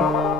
Bye.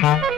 好。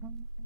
Thank